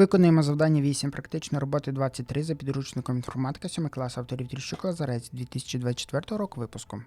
Виконуємо завдання 8 практичної роботи 23 за підручником інформатика 7 клас авторів Тріщук Лазарець 2024 року випуску.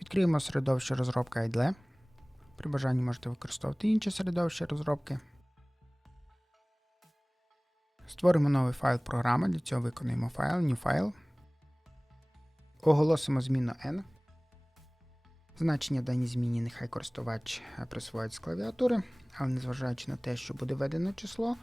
Відкриємо середовище розробка IDLE. При бажанні можете використовувати інші середовища розробки. Створимо новий файл програми. Для цього виконуємо файл, new file. Оголосимо зміну n. Значення даній зміні нехай користувач е, присвоїть з клавіатури, але незважаючи на те, що буде введено число,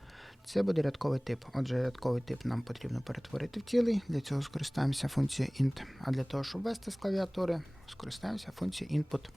це буде рядковий тип. Отже, рядковий тип нам потрібно перетворити в цілий. Для цього скористаємося функцією int. А для того, щоб ввести з клавіатури, скористаємося функцією input.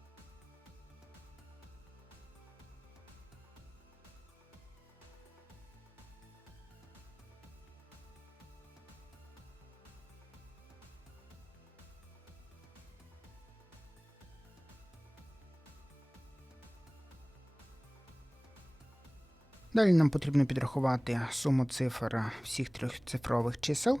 Далі нам потрібно підрахувати суму цифр всіх трьохцифрових чисел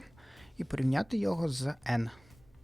і порівняти його з n.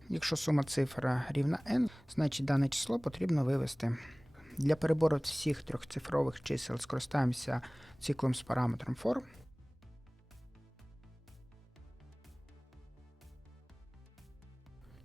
Якщо сума цифр рівна n, значить дане число потрібно вивести. Для перебору всіх трьохцифрових чисел скористаємося циклом з параметром for.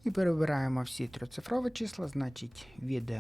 І перебираємо всі трьохцифрові числа, значить від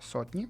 сотні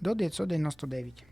до 999.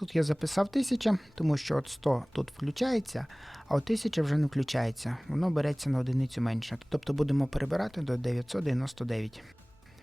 Тут я записав 1000, тому що от 100 тут включається, а от 1000 вже не включається. Воно береться на одиницю менше. Тобто будемо перебирати до 999.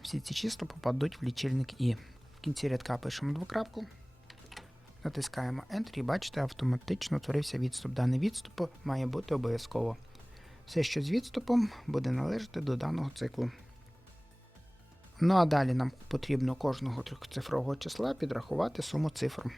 Всі ці числа попадуть в лічильник І. В кінці рядка пишемо двокрапку. Натискаємо Enter і бачите, автоматично утворився відступ. Даний відступ має бути обов'язково. Все, що з відступом, буде належати до даного циклу. Ну а далі нам потрібно кожного трьохцифрового числа підрахувати суму цифр.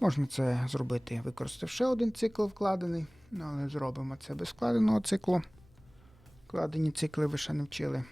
Можна це зробити, використавши один цикл вкладений, але зробимо це без вкладеного циклу. Вкладені цикли ви ще не вчили.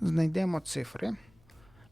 Знайдемо цифри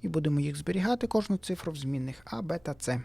і будемо їх зберігати кожну цифру в змінних А, Б та С.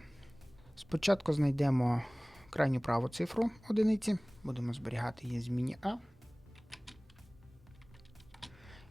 Спочатку знайдемо крайню праву цифру одиниці, будемо зберігати її в зміні А.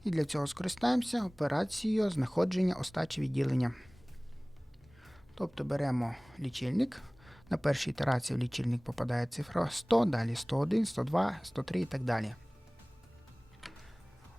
І для цього скористаємося операцією знаходження остачі відділення. Тобто беремо лічильник. На першій ітерації в лічильник попадає цифра 100, далі 101, 102, 103 і так далі.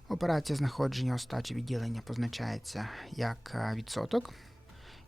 Операція знаходження остачі відділення позначається як е, відсоток.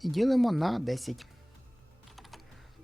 І ділимо на 10.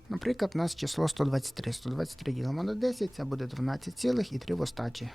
Наприклад, у нас число 123. 123 ділимо на 10, це буде 12,3 в остачі.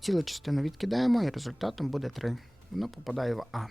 Цілу частину відкидаємо і результатом буде 3. Воно попадає в А.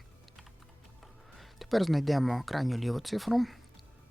Тепер знайдемо крайню ліву цифру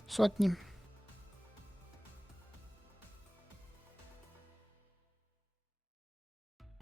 сотні.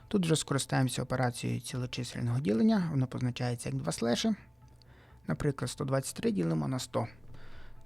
Тут вже скористаємося операцією цілочисельного ділення, воно позначається як два слеші. Наприклад, 123 ділимо на 100.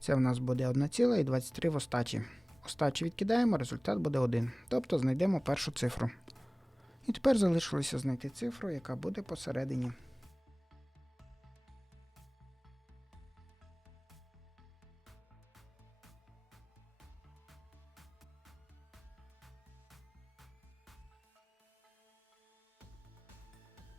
Це в нас буде 1,23 в остачі. Остачі відкидаємо, результат буде 1. Тобто знайдемо першу цифру. І тепер залишилося знайти цифру, яка буде посередині.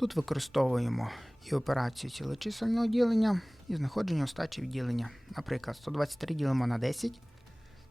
Тут використовуємо і операцію цілочисельного ділення, і знаходження остачі відділення. Наприклад, 123 ділимо на 10.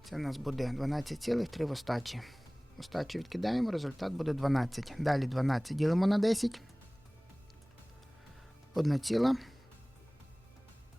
Це в нас буде 12,3 в остачі. Остачу відкидаємо, результат буде 12. Далі 12 ділимо на 10. 1 ціла.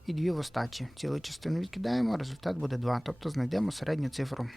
І 2 в остачі. Цілу частину відкидаємо, результат буде 2. Тобто знайдемо середню цифру.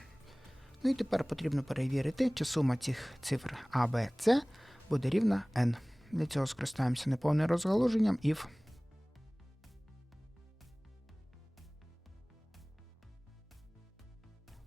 Ну і тепер потрібно перевірити, чи сума цих цифр А, Б, С буде рівна n. Для цього скористаємося неповним розгалуженням if.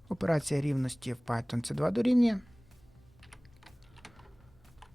Операція рівності в Python це 2 дорівнює.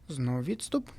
Знову відступ.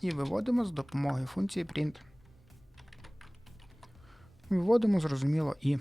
І виводимо з допомогою функції print. Виводимо, зрозуміло, і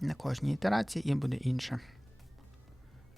на кожній ітерації і буде інше.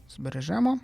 Збережемо.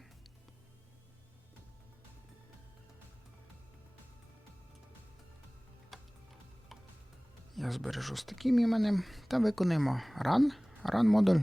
Я збережу з таким іменем та виконуємо run. Run модуль.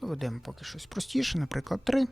Доведемо поки щось простіше, наприклад, 3.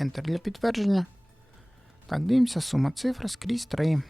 Enter для підтвердження. Так, дивимося, сума цифр скрізь 3.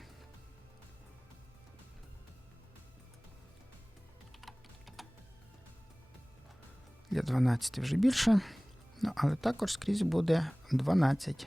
Для 12 вже більше. Ну, але також скрізь буде 12.